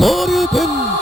Sarıtın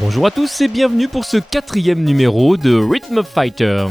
Bonjour à tous et bienvenue pour ce quatrième numéro de Rhythm Fighter.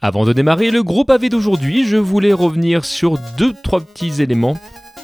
Avant de démarrer le groupe AV d'aujourd'hui, je voulais revenir sur deux trois petits éléments.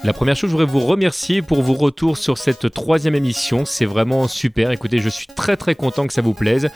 La première chose, je voudrais vous remercier pour vos retours sur cette troisième émission. C'est vraiment super. Écoutez, je suis très très content que ça vous plaise.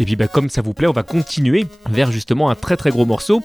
Et puis bah, comme ça vous plaît, on va continuer vers justement un très très gros morceau.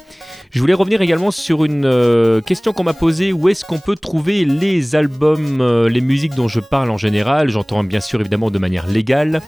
Je voulais revenir également sur une euh, question qu'on m'a posée, où est-ce qu'on peut trouver les albums, euh, les musiques dont je parle en général, j'entends bien sûr évidemment de manière légale.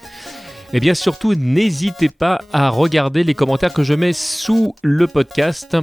Et eh bien surtout, n'hésitez pas à regarder les commentaires que je mets sous le podcast.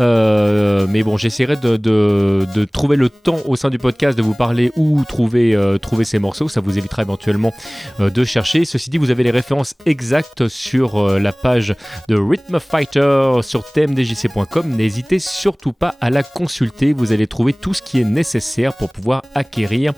Euh, mais bon, j'essaierai de, trouver le temps au sein du podcast de vous parler où trouver, euh, trouver ces morceaux. Ça vous évitera éventuellement euh, de chercher. Ceci dit, vous avez les références exactes sur la page de Rhythm Fighter sur tmdjc.com. N'hésitez surtout pas à la consulter. Vous allez trouver tout ce qui est nécessaire pour pouvoir acquérir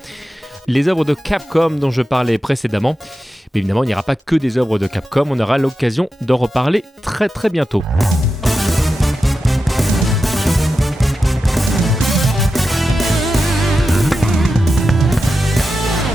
les œuvres de Capcom dont je parlais précédemment. Évidemment, il n'y aura pas que des œuvres de Capcom, on aura l'occasion d'en reparler très très bientôt.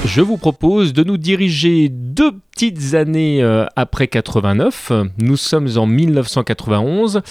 je vous propose de nous diriger deux petites années euh, après 89. Nous sommes en 1991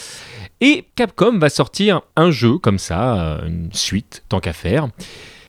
et Capcom va sortir un jeu comme ça, euh, une suite, tant qu'à faire.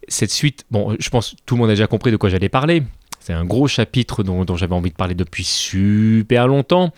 Cette suite, bon, je pense que tout le monde a déjà compris de quoi j'allais parler. C'est un gros chapitre dont, j'avais envie de parler depuis super longtemps.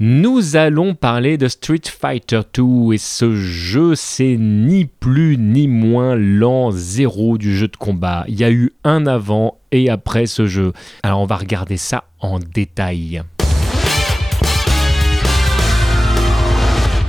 Nous allons parler de Street Fighter 2 et ce jeu c'est ni plus ni moins l'an zéro du jeu de combat. Il y a eu un avant et après ce jeu. Alors on va regarder ça en détail.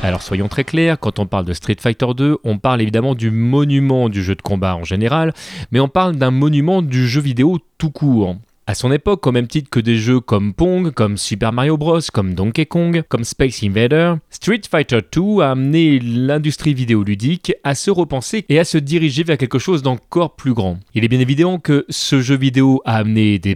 Alors soyons très clairs, quand on parle de Street Fighter 2, on parle évidemment du monument du jeu de combat en général, mais on parle d'un monument du jeu vidéo tout court. À son époque, au même titre que des jeux comme Pong, comme Super Mario Bros, comme Donkey Kong, comme Space Invader, Street Fighter 2 a amené l'industrie vidéoludique à se repenser et à se diriger vers quelque chose d'encore plus grand. Il est bien évident que ce jeu vidéo a amené des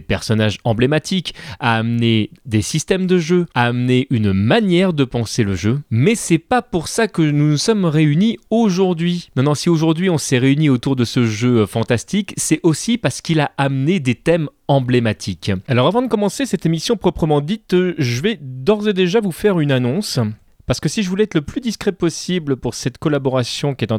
personnages emblématiques, a amené des systèmes de jeu, a amené une manière de penser le jeu, mais c'est pas pour ça que nous nous sommes réunis aujourd'hui. Non, non, si aujourd'hui on s'est réunis autour de ce jeu fantastique, c'est aussi parce qu'il a amené des thèmes emblématique. Alors avant de commencer cette émission proprement dite, je vais d'ores et déjà vous faire une annonce. Parce que si je voulais être le plus discret possible pour cette collaboration qui est en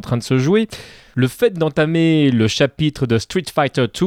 train de se jouer, le fait d'entamer le chapitre de Street Fighter 2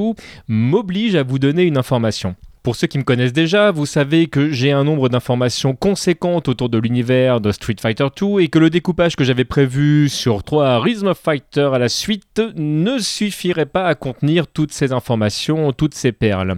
m'oblige à vous donner une information. Pour ceux qui me connaissent déjà, vous savez que j'ai un nombre d'informations conséquentes autour de l'univers de Street Fighter 2 et que le découpage que j'avais prévu sur 3 Rhythm Fighter à la suite ne suffirait pas à contenir toutes ces informations, toutes ces perles.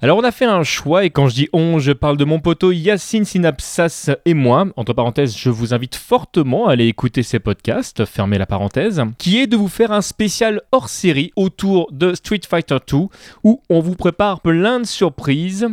Alors on a fait un choix et quand je dis on, je parle de mon poteau Yacine Synapsas et moi. Entre parenthèses, je vous invite fortement à aller écouter ces podcasts, fermez la parenthèse, qui est de vous faire un spécial hors série autour de Street Fighter 2 où on vous prépare plein de surprises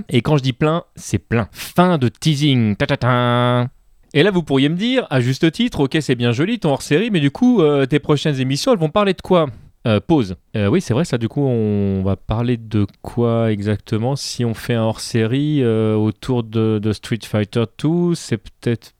et quand je dis plein, c'est plein. Fin de teasing. Ta. Et là, vous pourriez me dire, à juste titre, ok, c'est bien joli ton hors-série, mais du coup, euh, tes prochaines émissions, elles vont parler de quoi? Euh, pause. Euh, oui, c'est vrai, ça, du coup, on va parler de quoi exactement? Si on fait un hors-série autour de, de, Street Fighter 2, c'est peut-être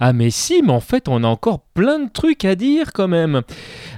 ah mais si, mais en fait on a encore plein de trucs à dire quand même.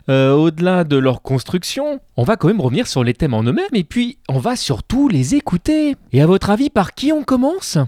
Euh, au-delà de leur construction, on va quand même revenir sur les thèmes en eux-mêmes et puis on va surtout les écouter. Et à votre avis, par qui on commence?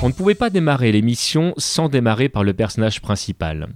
On ne pouvait pas démarrer l'émission sans démarrer par le personnage principal.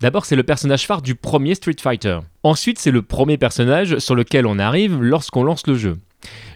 D'abord, c'est le personnage phare du premier Street Fighter. Ensuite, c'est le premier personnage sur lequel on arrive lorsqu'on lance le jeu.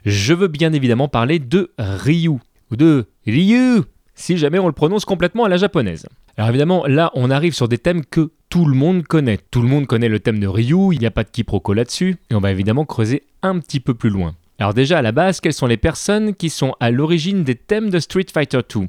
Je veux bien évidemment parler de Ryu, ou de Ryu, si jamais on le prononce complètement à la japonaise. Alors évidemment, là, on arrive sur des thèmes que tout le monde connaît. Tout le monde connaît le thème de Ryu, il n'y a pas de quiproquo là-dessus, et on va évidemment creuser un petit peu plus loin. Alors déjà à la base, quelles sont les personnes qui sont à l'origine des thèmes de Street Fighter 2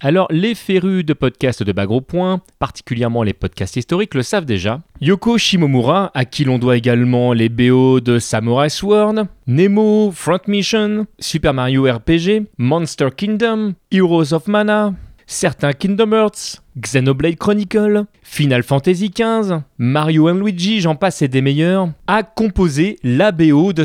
Alors les férus de podcasts de bas gros points, particulièrement les podcasts historiques, le savent déjà. Yoko Shimomura, à qui l'on doit également les BO de Samurai Sword, Nemo, Front Mission, Super Mario RPG, Monster Kingdom, Heroes of Mana, certains Kingdom Hearts, Xenoblade Chronicle, Final Fantasy XV, Mario Luigi, j'en passe et des meilleurs, a composé la BO de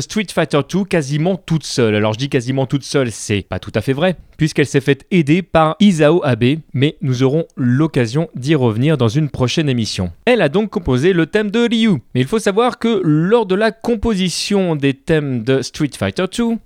Street Fighter 2 quasiment toute seule. Alors je dis quasiment toute seule, c'est pas tout à fait vrai, puisqu'elle s'est faite aider par Isao Abe, mais nous aurons l'occasion d'y revenir dans une prochaine émission. Elle a donc composé le thème de Ryu, mais il faut savoir que lors de la composition des thèmes de Street Fighter 2,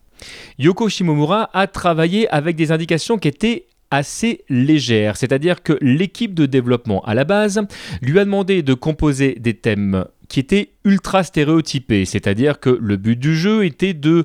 Yoko Shimomura a travaillé avec des indications qui étaient assez légère, c'est-à-dire que l'équipe de développement à la base lui a demandé de composer des thèmes qui étaient ultra stéréotypé, c'est-à-dire que le but du jeu était de,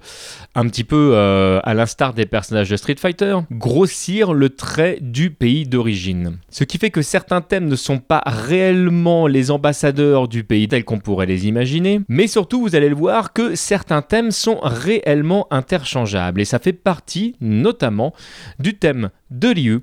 un petit peu euh, à l'instar des personnages de Street Fighter, grossir le trait du pays d'origine. Ce qui fait que certains thèmes ne sont pas réellement les ambassadeurs du pays tel qu'on pourrait les imaginer, mais surtout vous allez le voir que certains thèmes sont réellement interchangeables et ça fait partie notamment du thème de Ryu.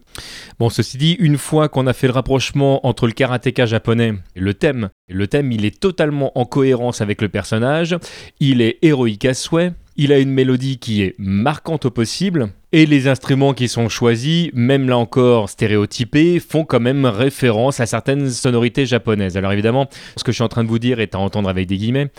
Bon, ceci dit, une fois qu'on a fait le rapprochement entre le karatéka japonais et le thème, le thème il est totalement en cohérence avec le personnage, il est héroïque à souhait, il a une mélodie qui est marquante au possible, et les instruments qui sont choisis, même là encore stéréotypés, font quand même référence à certaines sonorités japonaises. Alors évidemment, ce que je suis en train de vous dire est à entendre avec des guillemets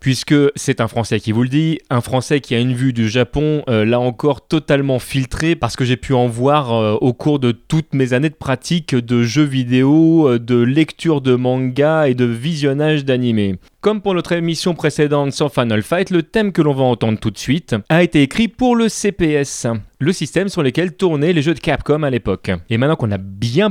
puisque c'est un Français qui vous le dit, un Français qui a une vue du Japon, euh, là encore totalement filtrée, parce que j'ai pu en voir euh, au cours de toutes mes années de pratique de jeux vidéo, euh, de lecture de manga et de visionnage d'animés. Comme pour notre émission précédente sur Final Fight, le thème que l'on va entendre tout de suite a été écrit pour le CPS, le système sur lequel tournaient les jeux de Capcom à l'époque. Et maintenant qu'on a bien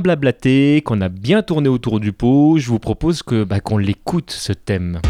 blablaté, qu'on a bien tourné autour du pot, je vous propose que bah, qu'on l'écoute ce thème.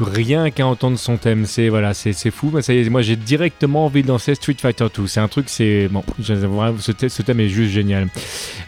Rien qu'à entendre son thème, c'est voilà, c'est fou. Mais ça moi j'ai directement envie de danser Street Fighter 2. C'est un truc, c'est bon, ce, ce thème est juste génial.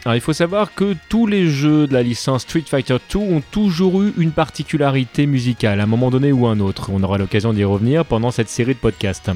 Alors il faut savoir que tous les jeux de la licence Street Fighter 2 ont toujours eu une particularité musicale, à un moment donné ou un autre. On aura l'occasion d'y revenir pendant cette série de podcasts.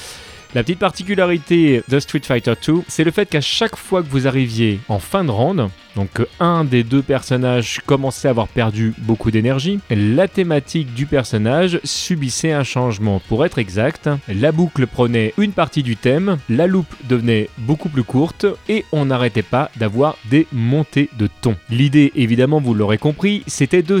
La petite particularité de Street Fighter 2, c'est le fait qu'à chaque fois que vous arriviez en fin de round, donc un des deux personnages commençait à avoir perdu beaucoup d'énergie, la thématique du personnage subissait un changement. Pour être exact, la boucle prenait une partie du thème, la loupe devenait beaucoup plus courte et on n'arrêtait pas d'avoir des montées de ton. L'idée, évidemment, vous l'aurez compris, c'était de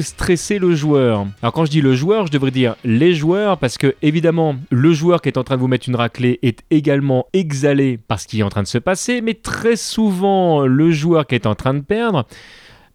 stresser le joueur. Alors quand je dis le joueur, je devrais dire les joueurs parce que évidemment, le joueur qui est en train de vous mettre une raclée est également exhalé par ce qui est en train de se passer, mais très souvent le joueur qui est en train de perdre,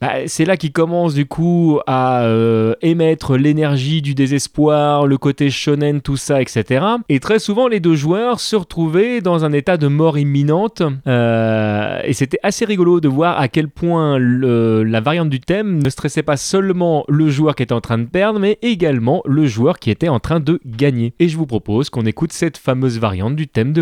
bah, c'est là qu'il commence du coup à euh, émettre l'énergie du désespoir, le côté shonen, tout ça, etc. Et très souvent, les deux joueurs se retrouvaient dans un état de mort imminente. Euh, et c'était assez rigolo de voir à quel point la variante du thème ne stressait pas seulement le joueur qui était en train de perdre, mais également le joueur qui était en train de gagner. Et je vous propose qu'on écoute cette fameuse variante du thème de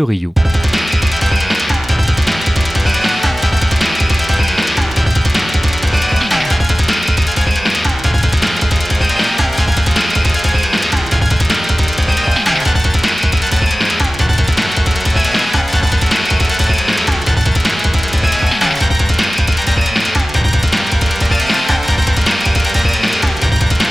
Ryu.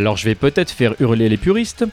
Alors je vais peut-être faire hurler les puristes,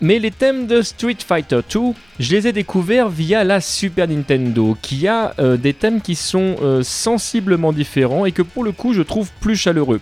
mais les thèmes de Street Fighter 2, je les ai découverts via la Super Nintendo, qui a euh, des thèmes qui sont euh, sensiblement différents et que pour le coup je trouve plus chaleureux.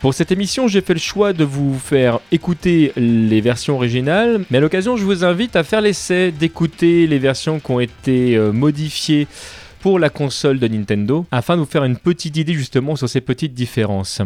Pour cette émission, j'ai fait le choix de vous faire écouter les versions originales, mais à l'occasion, je vous invite à faire l'essai d'écouter les versions qui ont été euh, modifiées pour la console de Nintendo, afin de vous faire une petite idée justement sur ces petites différences.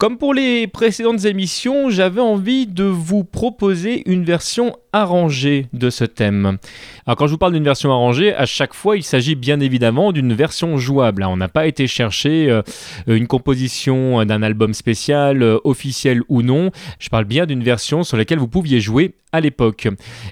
Comme pour les précédentes émissions, j'avais envie de vous proposer une version arrangée de ce thème. Alors quand je vous parle d'une version arrangée, à chaque fois il s'agit bien évidemment d'une version jouable. On n'a pas été chercher euh, une composition d'un album spécial, euh, officiel ou non. Je parle bien d'une version sur laquelle vous pouviez jouer à l'époque.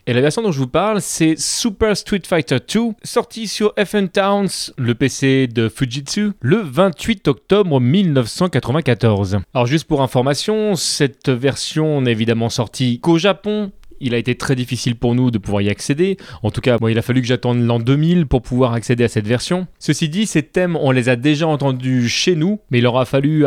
Et la version dont je vous parle, c'est Super Street Fighter 2, sorti sur FN Towns, le PC de Fujitsu, le 28 octobre 1994. Alors juste pour information, cette version n'est évidemment sortie qu'au Japon, il a été très difficile pour nous de pouvoir y accéder. En tout cas, il a fallu que j'attende l'an 2000 pour pouvoir accéder à cette version. Ceci dit, ces thèmes, on les a déjà entendus chez nous, mais il aura fallu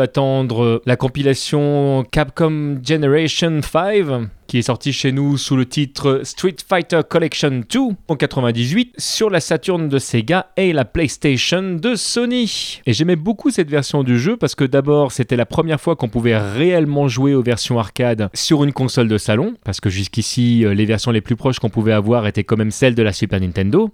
attendre la compilation Capcom Generation 5 qui est sorti chez nous sous le titre Street Fighter Collection 2 en 98 sur la Saturn de Sega et la PlayStation de Sony. Et j'aimais beaucoup cette version du jeu parce que d'abord c'était la première fois qu'on pouvait réellement jouer aux versions arcade sur une console de salon parce que jusqu'ici euh, les versions les plus proches qu'on pouvait avoir étaient quand même celles de la Super Nintendo.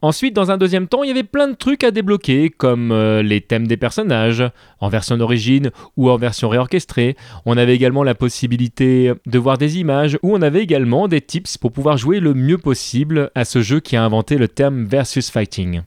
Ensuite dans un deuxième temps il y avait plein de trucs à débloquer comme euh, les thèmes des personnages en version d'origine ou en version réorchestrée. On avait également la possibilité de voir des images où on avait également des tips pour pouvoir jouer le mieux possible à ce jeu qui a inventé le terme versus fighting.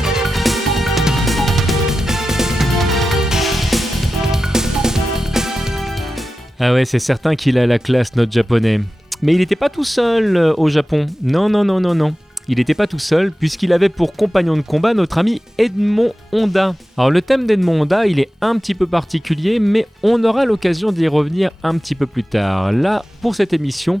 C'est certain qu'il a la classe, notre japonais. Mais il n'était pas tout seul euh, au Japon. Non, non, non, non, non. Il n'était pas tout seul, puisqu'il avait pour compagnon de combat notre ami Edmond Honda. Alors le thème d'Edmond Honda, il est un petit peu particulier, mais on aura l'occasion d'y revenir un petit peu plus tard. Là, pour cette émission,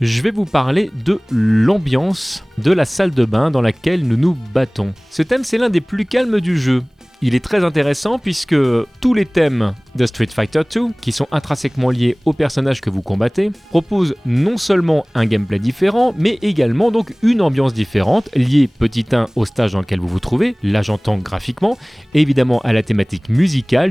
je vais vous parler de l'ambiance de la salle de bain dans laquelle nous nous battons. Ce thème, c'est l'un des plus calmes du jeu. Il est très intéressant puisque tous les thèmes de Street Fighter 2, qui sont intrinsèquement liés au personnage que vous combattez, proposent non seulement un gameplay différent, mais également donc une ambiance différente, liée petit 1 au stage dans lequel vous vous trouvez, là j'entends graphiquement, et évidemment à la thématique musicale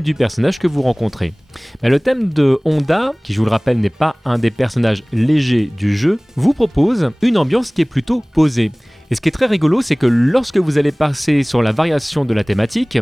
du personnage que vous rencontrez. Le thème de Honda, qui je vous le rappelle n'est pas un des personnages légers du jeu, vous propose une ambiance qui est plutôt posée. Et ce qui est très rigolo, c'est que lorsque vous allez passer sur la variation de la thématique,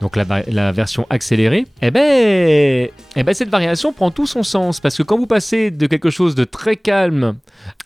donc la, version accélérée, eh ben, eh ben cette variation prend tout son sens parce que quand vous passez de quelque chose de très calme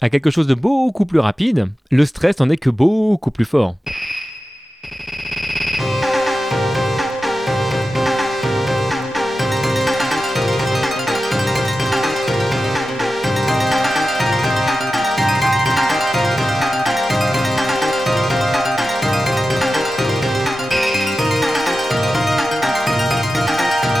à quelque chose de beaucoup plus rapide, le stress n'en est que beaucoup plus fort.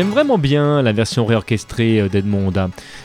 J'aime vraiment bien la version réorchestrée euh, d'Edmond.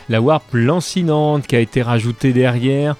La warp lancinante qui a été rajoutée derrière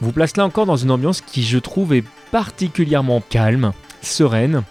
vous place là encore dans une ambiance qui, je trouve, est particulièrement calme, sereine.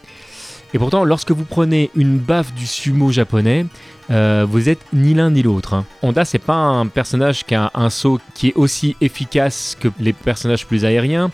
Et pourtant, lorsque vous prenez une baffe du sumo japonais, euh, vous êtes ni l'un ni l'autre. Hein. Honda, c'est pas un personnage qui a un saut qui est aussi efficace que les personnages plus aériens.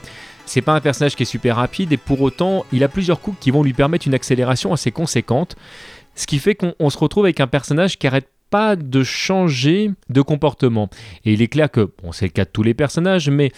C'est pas un personnage qui est super rapide et pour autant, il a plusieurs coups qui vont lui permettre une accélération assez conséquente. Ce qui fait qu'on se retrouve avec un personnage qui arrête pas de changer de comportement. Et il est clair que, bon, c'est le cas de tous les personnages, mais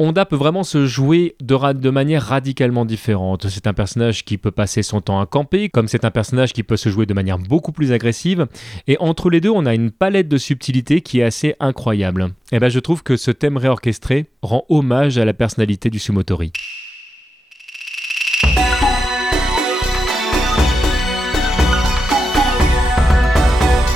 Honda peut vraiment se jouer de, manière radicalement différente. C'est un personnage qui peut passer son temps à camper, comme c'est un personnage qui peut se jouer de manière beaucoup plus agressive. Et entre les deux, on a une palette de subtilité qui est assez incroyable. Et ben, je trouve que ce thème réorchestré rend hommage à la personnalité du Sumotori.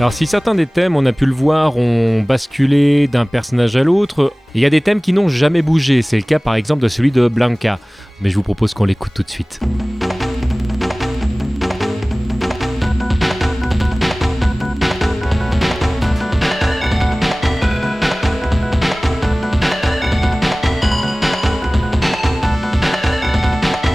Alors si certains des thèmes, on a pu le voir, ont basculé d'un personnage à l'autre, il y a des thèmes qui n'ont jamais bougé, c'est le cas par exemple de celui de Blanca, mais je vous propose qu'on l'écoute tout de suite.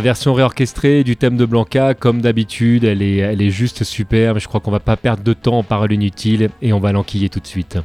La version réorchestrée du thème de Blanca, comme d'habitude, elle est, juste superbe. Je crois qu'on va pas perdre de temps en paroles inutiles et on va l'enquiller tout de suite.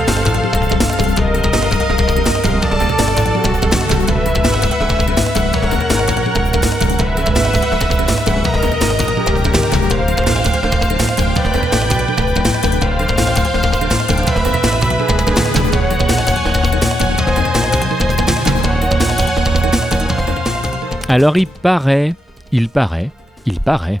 Alors il paraît, il paraît, il paraît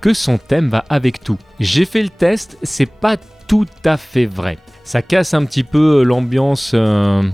que son thème va avec tout. J'ai fait le test, c'est pas tout à fait vrai. Ça casse un petit peu l'ambiance euh,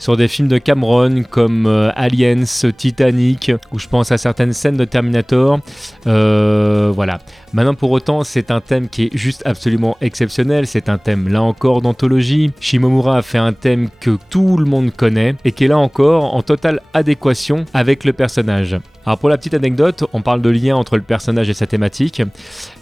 sur des films de Cameron comme euh, Aliens, Titanic, où je pense à certaines scènes de Terminator. Euh, voilà. Maintenant, pour autant, c'est un thème qui est juste absolument exceptionnel. C'est un thème, là encore, d'anthologie. Shimomura a fait un thème que tout le monde connaît et qui est là encore en totale adéquation avec le personnage. Alors pour la petite anecdote, on parle de lien entre le personnage et sa thématique,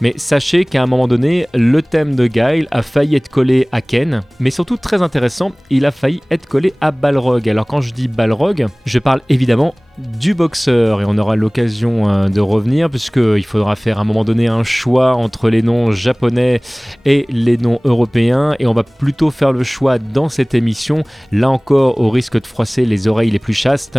mais sachez qu'à un moment donné, le thème de Guile a failli être collé à Ken, mais surtout très intéressant, il a failli être collé à Balrog. Alors quand je dis Balrog, je parle évidemment du boxeur et on aura l'occasion euh, de revenir puisqu'il faudra faire à un moment donné un choix entre les noms japonais et les noms européens et on va plutôt faire le choix dans cette émission, là encore au risque de froisser les oreilles les plus chastes,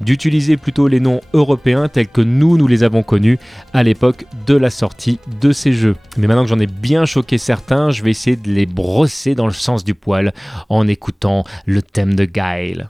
d'utiliser plutôt les noms européens tels que nous nous les avons connus à l'époque de la sortie de ces jeux. Mais maintenant que j'en ai bien choqué certains, je vais essayer de les brosser dans le sens du poil en écoutant le thème de Guile.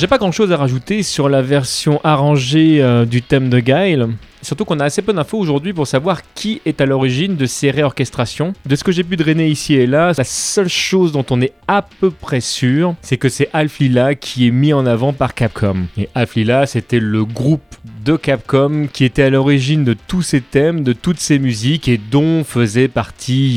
J'ai pas grand chose à rajouter sur la version arrangée euh, du thème de Guile. Surtout qu'on a assez peu d'infos aujourd'hui pour savoir qui est à l'origine de ces réorchestrations. De ce que j'ai pu drainer ici et là, la seule chose dont on est à peu près sûr, c'est que c'est Alf Lila qui est mis en avant par Capcom. Et Alf Lila, c'était le groupe de Capcom qui était à l'origine de tous ces thèmes, de toutes ces musiques et dont faisaient partie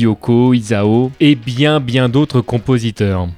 Yoko, Isao et bien bien d'autres compositeurs.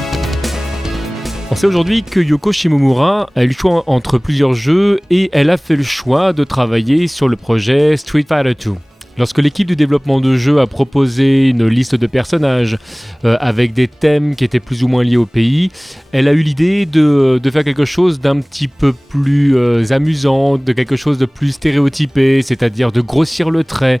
Sait aujourd'hui que Yoko Shimomura a eu le choix entre plusieurs jeux et elle a fait le choix de travailler sur le projet Street Fighter 2. Lorsque l'équipe du développement de jeu a proposé une liste de personnages euh, avec des thèmes qui étaient plus ou moins liés au pays, elle a eu l'idée de, faire quelque chose d'un petit peu plus euh, amusant, de quelque chose de plus stéréotypé, c'est-à-dire de grossir le trait.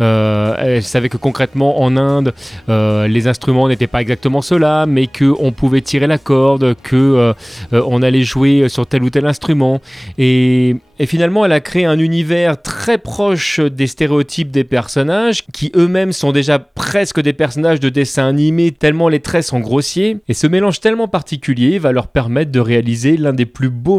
Euh, elle savait que concrètement en Inde, les instruments n'étaient pas exactement cela, mais qu'on pouvait tirer la corde, euh, on allait jouer sur tel ou tel instrument. Et, et finalement, elle a créé un univers très proche des stéréotypes des personnages, qui eux-mêmes sont déjà presque des personnages de dessin animé, tellement les traits sont grossiers. Et ce mélange tellement particulier va leur permettre de réaliser l'un des plus beaux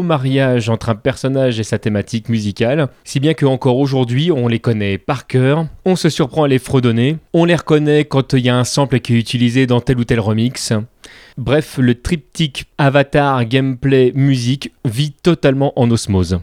mariages entre un personnage et sa thématique musicale, si bien que encore aujourd'hui, on les connaît par cœur, on se surprend à les fredonner, on les reconnaît quand il y a un sample qui est utilisé dans tel ou tel remix. Bref, le triptyque avatar, gameplay, musique vit totalement en osmose.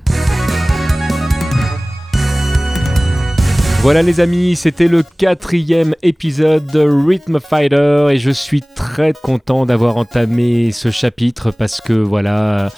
Voilà les amis, c'était le quatrième épisode de Rhythm Fighter et je suis très content d'avoir entamé ce chapitre parce que voilà,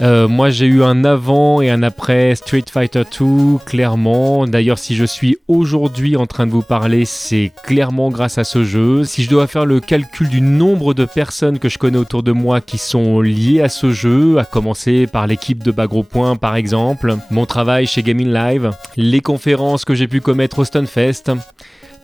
euh, moi j'ai eu un avant et un après Street Fighter 2, clairement. D'ailleurs si je suis aujourd'hui en train de vous parler, c'est clairement grâce à ce jeu. Si je dois faire le calcul du nombre de personnes que je connais autour de moi qui sont liées à ce jeu, à commencer par l'équipe de Bagro Point par exemple, mon travail chez Gaming Live, les conférences que j'ai pu commettre au Stunfest,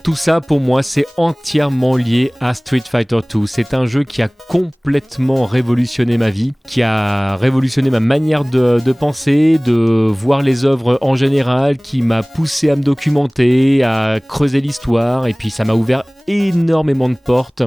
tout ça pour moi c'est entièrement lié à Street Fighter 2. C'est un jeu qui a complètement révolutionné ma vie, qui a révolutionné ma manière de, penser, de voir les œuvres en général, qui m'a poussé à me documenter, à creuser l'histoire et puis ça m'a ouvert énormément de portes.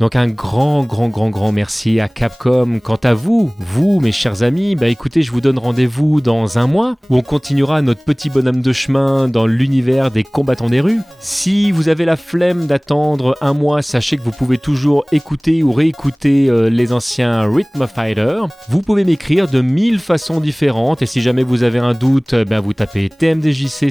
Donc un grand, grand, grand, grand merci à Capcom. Quant à vous, vous, mes chers amis, bah écoutez, je vous donne rendez-vous dans un mois où on continuera notre petit bonhomme de chemin dans l'univers des combattants des rues. Si vous avez la flemme d'attendre un mois, sachez que vous pouvez toujours écouter ou réécouter euh, les anciens Rhythm Fighter. Vous pouvez m'écrire de mille façons différentes et si jamais vous avez un doute, ben vous tapez TMDJC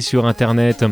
sur internet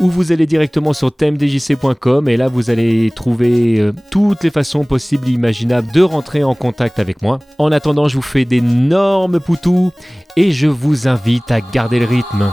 ou vous allez directement sur tmdjc.com et là vous allez trouver euh, toutes les façons possibles et imaginables de rentrer en contact avec moi. En attendant, je vous fais d'énormes poutous et je vous invite à garder le rythme.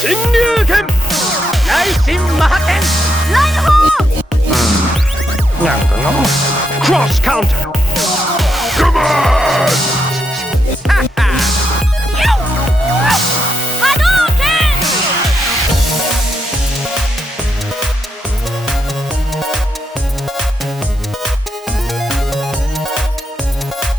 新竜